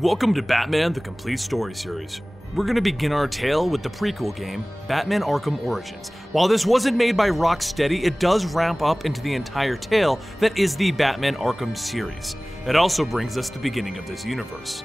Welcome to Batman the Complete Story Series. We're going to begin our tale with the prequel game, Batman Arkham Origins. While this wasn't made by Rocksteady, it does ramp up into the entire tale that is the Batman Arkham series. It also brings us the beginning of this universe.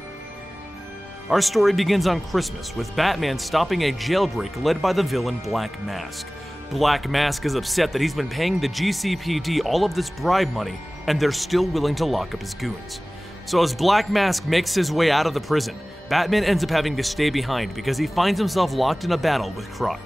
Our story begins on Christmas with Batman stopping a jailbreak led by the villain Black Mask. Black Mask is upset that he's been paying the GCPD all of this bribe money and they're still willing to lock up his goons. So as Black Mask makes his way out of the prison, Batman ends up having to stay behind because he finds himself locked in a battle with Croc.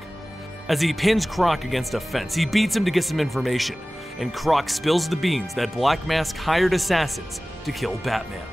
As he pins Croc against a fence, he beats him to get some information, and Croc spills the beans that Black Mask hired assassins to kill Batman.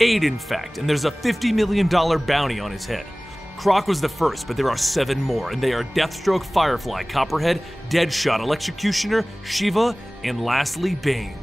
Eight, in fact, and there's a $50 million bounty on his head. Croc was the first, but there are seven more, and they are Deathstroke, Firefly, Copperhead, Deadshot, Electrocutioner, Shiva, and lastly, Bane.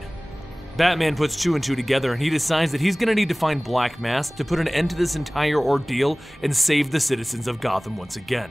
Batman puts two and two together and he decides that he's gonna need to find Black Mask to put an end to this entire ordeal and save the citizens of Gotham once again.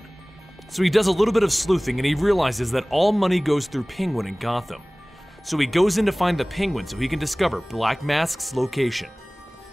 So he does a little bit of sleuthing and he realizes that all money goes through Penguin in Gotham. So he goes in to find the Penguin so he can discover Black Mask's location.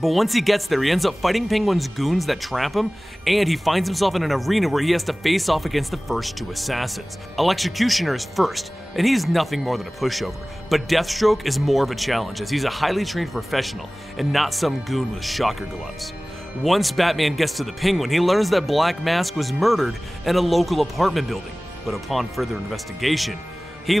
But once he gets there, he ends up fighting Penguin's goons that trap him, and he finds himself in an arena where he has to face off against the first two assassins. Electrocutioner is first, and he's nothing more than a pushover. But Deathstroke is more of a challenge, as he's a highly trained professional and not some goon with shocker gloves. Once Batman gets to the Penguin, he learns that Black Mask was murdered in a local apartment building. But upon further investigation, he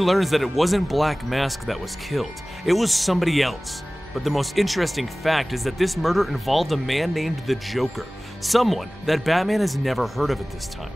learns that it wasn't Black Mask that was killed, it was somebody else. But the most interesting fact is that this murder involved a man named the Joker, someone that Batman has never heard of at this time.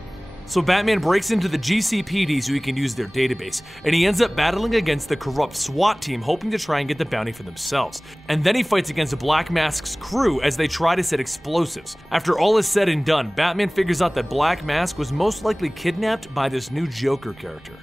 So Batman breaks into the GCPD so he can use their database, and he ends up battling against the corrupt SWAT team hoping to try and get the bounty for themselves. And then he fights against Black Mask's crew as they try to set explosives. After all is said and done, Batman figures out that Black Mask was most likely kidnapped by this new Joker character.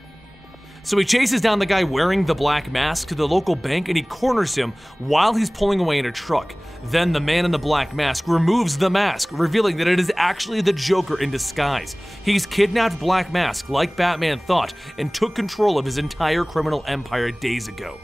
So he chases down the guy wearing the black mask to the local bank and he corners him while he's pulling away in a truck. Then the man in the black mask removes the mask, revealing that it is actually the Joker in disguise. He's kidnapped Black Mask, like Batman thought, and took control of his entire criminal empire days ago.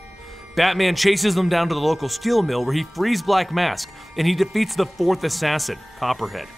Batman chases them down to the local steel mill where he frees Black Mask and he defeats the fourth assassin, Copperhead.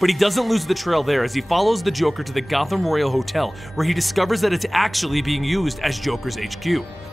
But he doesn't lose the trail there as he follows the Joker to the Gotham Royal Hotel, where he discovers that it's actually being used as Joker's HQ.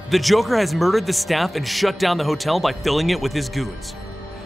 The Joker has murdered the staff and shut down the hotel by filling it with his goons.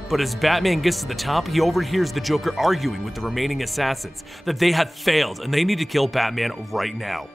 But as Batman gets to the top, he overhears the Joker arguing with the remaining assassins that they have failed and they need to kill Batman right now.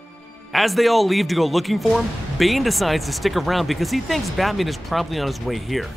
As they all leave to go looking for him, Bane decides to stick around because he thinks Batman is probably on his way here.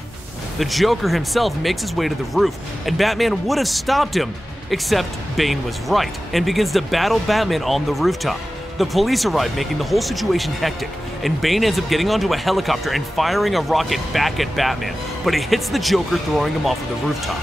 The Joker himself makes his way to the roof, and Batman would have stopped him Except Bane was right and begins to battle Batman on the rooftop. The police arrive, making the whole situation hectic, and Bane ends up getting onto a helicopter and firing a rocket back at Batman, but it hits the Joker, throwing him off of the rooftop.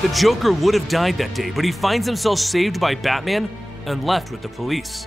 The Joker would have died that day, but he finds himself saved by Batman and left with the police.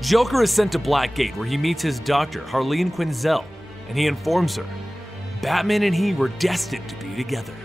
Joker is sent to Blackgate, where he meets his doctor, Harleen Quinzel, and he informs her Batman and he were destined to be together.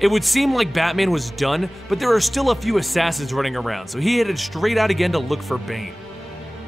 It would seem like Batman was done, but there are still a few assassins running around, so he headed straight out again to look for Bane.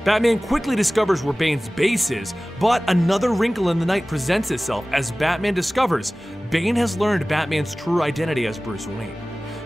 Batman quickly discovers where Bane's base is, but another wrinkle in the night presents itself as Batman discovers Bane has learned Batman's true identity as Bruce Wayne.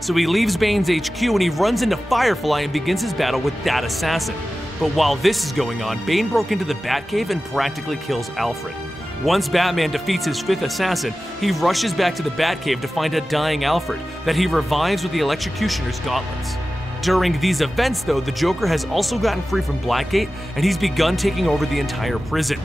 So he leaves Bane's HQ and he runs into Firefly and begins his battle with that assassin. But while this is going on, Bane broke into the Batcave and practically kills Alfred. Once Batman defeats his fifth assassin, he rushes back to the Batcave to find a dying Alfred that he revives with the Electrocutioner's gauntlets. During these events, though, the Joker has also gotten free from Blackgate and he's begun taking over the entire prison.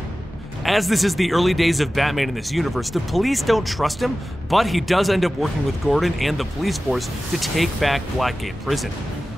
As this is the early days of Batman in this universe, the police don't trust him, but he does end up working with Gordon and the police force to take back Blackgate Prison.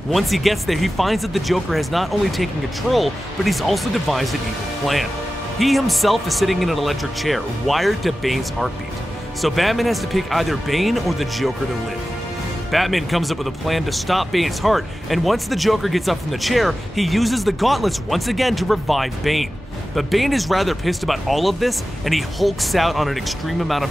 Once he gets there, he finds that the Joker has not only taken control, but he's also devised an evil plan. He himself is sitting in an electric chair, wired to Bane's heartbeat. So Batman has to pick either Bane or the Joker to live. Batman comes up with a plan to stop Bane's heart, and once the Joker gets up from the chair, he uses the gauntlets once again to revive Bane. But Bane is rather pissed about all of this, and he hulks out on an extreme amount of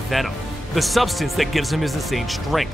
venom, the substance that gives him his insane strength.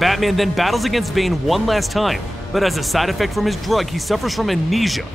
Batman then battles against Bane one last time, but as a side effect from his drug, he suffers from amnesia,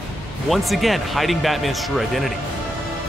once again hiding Batman's true identity.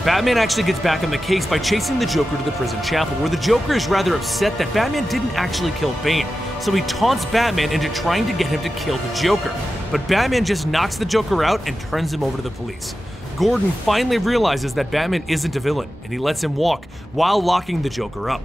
Batman actually gets back on the case by chasing the Joker to the prison chapel, where the Joker is rather upset that Batman didn't actually kill Bane, so he taunts Batman into trying to get him to kill the Joker. But Batman just knocks the Joker out and turns him over to the police. Gordon finally realizes that Batman isn't a villain, and he lets him walk while locking the Joker up.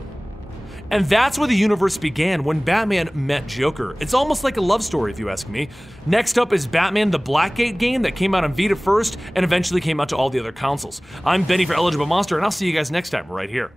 And that's where the universe began when Batman met Joker. It's almost like a love story, if you ask me. Next up is Batman the Blackgate game that came out on Vita first and eventually came out to all the other consoles. I'm Benny for Eligible Monster, and I'll see you guys next time right here.